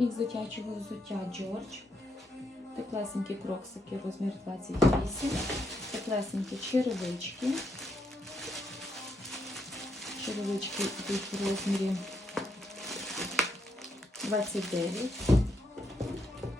Мікс дитячого взуття Джордж. Теплесенькі кроксики, розмір 28. Теплесенькі черевички. Черевички йдуть в розмірі 29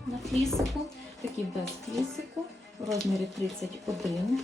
на флісику. Такі без флісику в розмірі 31.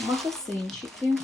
Макасинчики.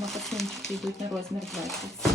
Макасинчики йдуть на розмір 27.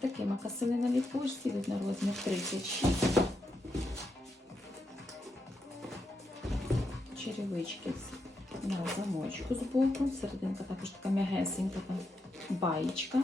Такі макасини на ліпушці йдуть на розмір 36. Черевички на замочку з боку. Серединка також така м'ягесенька баєчка.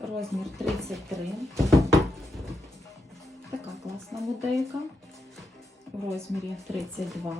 Розмір 33. Така класна моделька. В розмірі 32.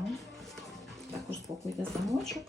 Також з боку йде замочок.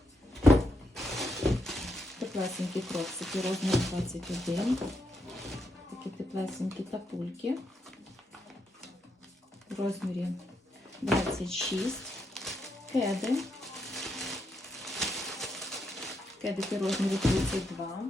Теплесенькі кроксики, розмір 21. Такі теплесенькі тапульки. В розмірі 26. Кеди. Кедики розмірі 32.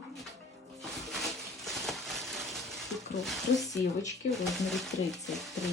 І Кросівочки в розмірі 33.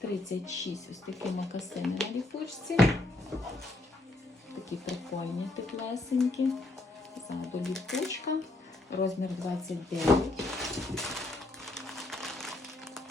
36. Ось такі макасини на ліпучці. Такі прикольні теплесенькі. Ззаду ліпучка. Розмір 29.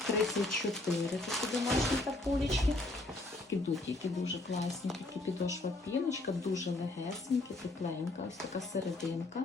34 такі домашні тапулечки. Такі дутіки дуже класні, такі підошва піночка, дуже легесенькі, тепленька. Ось така серединка.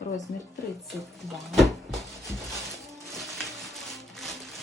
Розмір 32.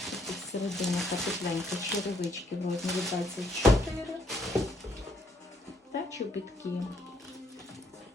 Такі серединка тепленька, черевички в розмірі 24. Чобітки.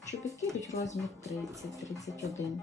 Чобітки йдуть розмір 30-31.